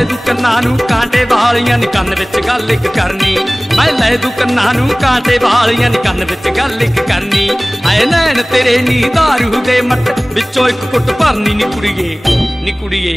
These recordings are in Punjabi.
ਲੈ ਦੂ ਕੰਨਾਂ ਨੂੰ ਕਾਂਟੇ ਵਾਲੀਆਂ ਨੀ ਕੰਨ ਵਿੱਚ ਗੱਲ ਇੱਕ ਕਰਨੀ। ਮੈਂ ਲੈ ਦੂ ਕੰਨਾਂ ਨੂੰ ਕਾਂਟੇ ਵਾਲੀਆਂ ਨੀ ਕੰਨ ਵਿੱਚ ਗੱਲ ਇੱਕ ਕਰਨੀ। ਐ ਨੈਣ ਤੇਰੇ ਨੀ ਦਾਰੂ ਦੇ ਮੱਟ, ਵਿੱਚੋਂ ਇੱਕ ਕੁੱਟ ਭਰਨੀ ਨੀ ਕੁੜੀਏ ਨੀ ਕੁੜੀਏ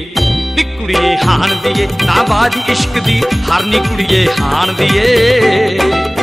ਨੀ ਕੁੜੀਏ ਹਾਣ ਦੀਏ। ਨਾ ਬਾਜ਼ ਇਸ਼ਕ ਦੀ ਹਰਨੀ ਕੁੜੀਏ, ਹਾਣ ਦੀਏ।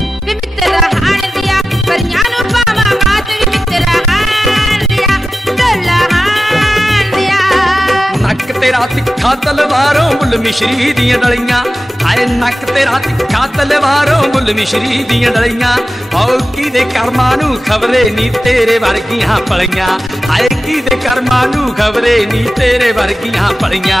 ਤੇਰਾ ਤਿੱਖਾ ਤਲਵਾਰੋਂ ਮੁੱਲ ਮਿਸ਼ਰੀ ਦੀਆਂ ਡਲੀਆਂ। ਹਾਏ ਨੱਕ ਤੇਰਾ ਤਿੱਖਾ ਤਲਵਾਰੋਂ ਮੁੱਲ ਮਿਸ਼ਰੀ ਦੀਆਂ ਡਲੀਆਂ। ਹਉ ਕਿਹਦੇ ਕਰਮਾਂ ਨੂੰ ਖਬਰੇ ਨੀ ਤੇਰੇ ਵਰਗੀਆਂ ਪਲੀਆਂ। ਹਾਏ ਕਿਹਦੇ ਕਰਮਾਂ ਨੂੰ ਖਬਰੇ ਨੀ ਤੇਰੇ ਵਰਗੀਆਂ ਪਲੀਆਂ।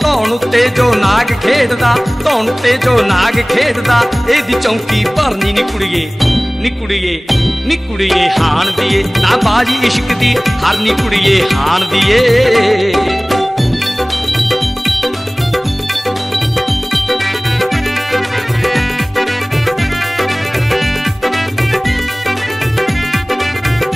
ਧੌਣ ਉੱਤੇ ਜੋ ਨਾਗ ਖੇਡਦਾ, ਧੌਣ ਉੱਤੇ ਜੋ ਨਾਗ ਖੇਡਦਾ, ਇਹਦੀ ਚੌਂਕੀ ਭਰਨੀ ਨੀ ਕੁੜੀਏ ਨੀ ਕੁੜੀਏ ਨੀ ਕੁੜੀਏ ਹਾਣ ਦੀਏ। ਨਾ ਬਾਜੀ ਇਸ਼ਕ ਦੀ ਹਰਨੀ ਕੁੜੀਏ, ਹਾਣ ਦੀਏ।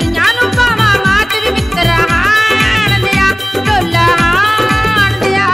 ਦਿਆ ਨੂੰ ਪਾਵਾਂ ਮਾਤ ਵੀ ਮਿੱਤਰ ਹਾਣ ਦਿਆ, ਢੋਲਾ ਹਾਣ ਦਿਆ।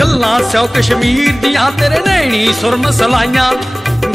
ਗੱਲਾਂ ਸਿਓ ਕਸ਼ਮੀਰ ਦੀਆਂ ਤੇਰੇ ਨੈਣੀ ਸੁਰਮ ਸਲਾਈਆਂ।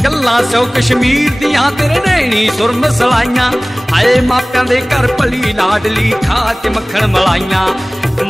ਗੱਲਾਂ ਸਿਓ ਕਸ਼ਮੀਰ ਦੀਆਂ ਤੇਰੇ ਨੈਣੀ ਸੁਰਮ ਸਲਾਈਆਂ। ਆਏ ਮਾਪਿਆਂ ਦੇ ਘਰ ਭਲੀ ਲਾਡਲੀ ਖਾ ਕੇ ਮੱਖਣ ਮਲਾਈਆਂ।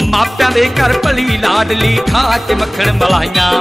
ਮਾਪਿਆਂ ਦੇ ਘਰ ਭਲੀ ਲਾਡਲੀ ਖਾ ਕੇ ਮੱਖਣ ਮਲਾਈਆਂ।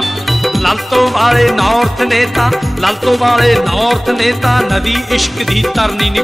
ਲਲਤੋਂ ਵਾਲੇ ਨੌਰਥ ਨੇ ਤਾਂ ਲਲਤੋਂ ਵਾਲੇ ਨੌਰਥ ਨੇ ਤਾਂ ਨਦੀ ਇਸ਼ਕ ਦੀ ਤਰਨੀ ਨੀ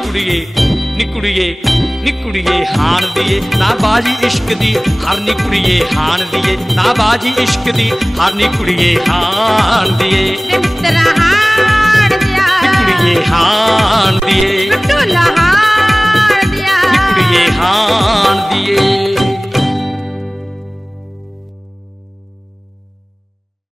ਕੁੜੀਏ ਨੀ ਕੁੜੀਏ ਨੀ ਕੁੜੀਏ ਹਾਣ ਦੀਏ ਨਾ ਬਾਜੀ ਇਸ਼ਕ ਦੀ ਹਰਨੀ ਕੁੜੀਏ ਹਾਣ ਦੀਏ ਨਾ ਬਾਜੀ ਇਸ਼ਕ ਦੀ ਹਰਨੀ ਕੁੜੀਏ